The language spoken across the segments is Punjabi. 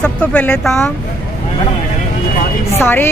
ਸਭ ਤੋਂ ਪਹਿਲੇ ਤਾਂ ਸਾਰੇ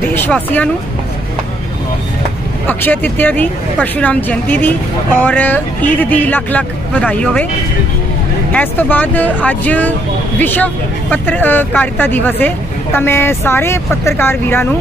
ਦੇਸ਼ ਵਾਸੀਆਂ ਨੂੰ, ਅਕਸ਼ੇ ਤ੍ਰਿਤੀਆ ਦੀ, ਪਰਸ਼ੂਰਾਮ ਜਯੰਤੀ ਦੀ ਔਰ ਈਦ ਦੀ ਲੱਖ ਲੱਖ ਵਧਾਈ ਹੋਵੇ। ਇਸ ਤੋਂ ਬਾਅਦ ਅੱਜ ਵਿਸ਼ਵ ਪੱਤਰਕਾਰਿਤਾ ਦਿਵਸ ਹੈ। ਤਾਂ ਮੈਂ ਸਾਰੇ ਪੱਤਰਕਾਰ ਵੀਰਾਂ ਨੂੰ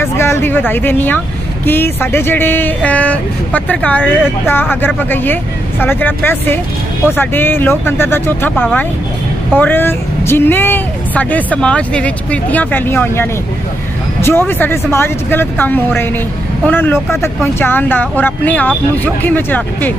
ਇਸ ਗੱਲ ਦੀ ਵਧਾਈ ਦੇਣੀ ਆ ਕਿ ਸਾਡੇ ਜਿਹੜੇ ਪੱਤਰਕਾਰਤਾ ਅਗਰ ਆਪਾਂ ਕਹੀਏ, ਸਾਡਾ ਜਿਹੜਾ ਪ੍ਰੈਸ ਹੈ, ਉਹ ਸਾਡੇ ਲੋਕਤੰਤਰ ਦਾ ਚੌਥਾ ਪਾਵਾ ਹੈ। ਔਰ ਜਿੰਨੇ ਸਾਡੇ ਸਮਾਜ ਦੇ ਵਿੱਚ ਪ੍ਰੀਤੀਆਂ ਫੈਲੀਆਂ ਹੋਈਆਂ ਨੇ, ਜੋ ਵੀ ਸਾਡੇ ਸਮਾਜ ਵਿੱਚ ਗਲਤ ਕੰਮ ਹੋ ਰਹੇ ਨੇ, ਉਹਨਾਂ ਨੂੰ ਲੋਕਾਂ ਤੱਕ ਪਹੁੰਚਾਉਣ ਦਾ ਔਰ ਆਪਣੇ ਆਪ ਨੂੰ ਜੋਖਿਮ ਵਿੱਚ ਰੱਖ ਕੇ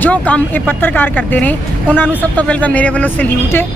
ਜੋ ਕੰਮ ਇਹ ਪੱਤਰਕਾਰ ਕਰਦੇ ਨੇ, ਉਹਨਾਂ ਨੂੰ ਸਭ ਤੋਂ ਪਹਿਲਾਂ ਤਾਂ ਮੇਰੇ ਵੱਲੋਂ ਸੈਲੂਟ ਹੈ।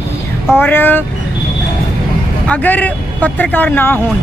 ਔਰ ਅਗਰ ਪੱਤਰਕਾਰ ਨਾ ਹੋਣ,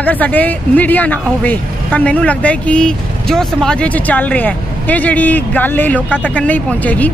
ਅਗਰ ਸਾਡੇ ਮੀਡੀਆ ਨਾ ਹੋਵੇ, ਤਾਂ ਮੈਨੂੰ ਲੱਗਦਾ ਹੈ ਕਿ ਜੋ ਸਮਾਜ ਵਿੱਚ ਚੱਲ ਰਿਹਾ ਹੈ, ਇਹ ਜਿਹੜੀ ਗੱਲ ਇਹ ਲੋਕਾਂ ਤੱਕ ਨਹੀਂ ਪਹੁੰਚੇਗੀ।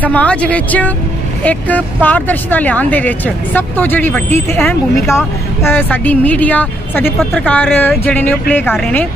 ਸਮਾਜ ਵਿੱਚ ਇੱਕ ਪਾਰਦਰਸ਼ਤਾ ਲਿਆਉਣ ਦੇ ਵਿੱਚ ਸਭ ਤੋਂ ਜਿਹੜੀ ਵੱਡੀ ਤੇ ਅਹਿਮ ਭੂਮਿਕਾ ਸਾਡੀ ਮੀਡੀਆ, ਸਾਡੇ ਪੱਤਰਕਾਰ ਜਿਹੜੇ ਨੇ ਉਹ ਪਲੇ ਕਰ ਰਹੇ ਨੇ।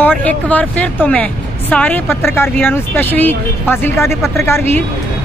ਔਰ ਇੱਕ ਵਾਰ ਫਿਰ ਤੋਂ ਮੈਂ ਸਾਰੇ ਪੱਤਰਕਾਰ ਵੀਰਾਂ ਨੂੰ ਸਪੈਸ਼ਲੀ ਫਾਜ਼ਿਲਕਾ ਦੇ ਪੱਤਰਕਾਰ ਵੀਰ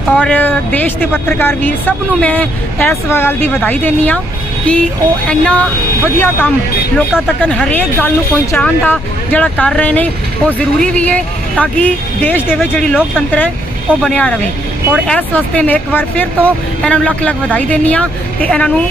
ਔਰ ਦੇਸ਼ ਦੇ ਪੱਤਰਕਾਰ ਵੀਰ, ਸਭ ਨੂੰ ਮੈਂ ਇਸ ਗੱਲ ਦੀ ਵਧਾਈ ਦੇਣੀ ਆ ਕਿ ਉਹ ਇੰਨਾ ਵਧੀਆ ਕੰਮ ਲੋਕਾਂ ਤੱਕ ਹਰੇਕ ਗੱਲ ਨੂੰ ਪਹੁੰਚਾਉਣ ਦਾ ਜਿਹੜਾ ਕਰ ਰਹੇ ਨੇ, ਉਹ ਜ਼ਰੂਰੀ ਵੀ ਹੈ ਤਾਂ ਕਿ ਦੇਸ਼ ਦੇ ਵਿੱਚ ਜਿਹੜੀ ਲੋਕਤੰਤਰ ਹੈ ਉਹ ਬਣਿਆ ਰਵੇ। ਔਰ ਇਸ ਵਾਸਤੇ ਮੈਂ ਇੱਕ ਵਾਰ ਫਿਰ ਤੋਂ ਇਹਨਾਂ ਨੂੰ ਲੱਖ ਲੱਖ ਵਧਾਈ ਦੇਣੀ ਆ ਤੇ ਇਹਨਾਂ ਨੂੰ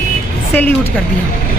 ਸੈਲੂਟ ਕਰਦੀ ਹਾਂ।